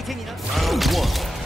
感谢你的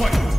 Fight.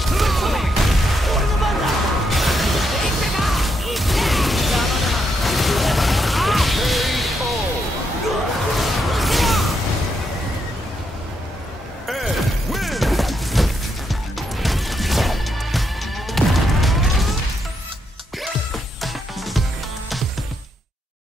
Let's go!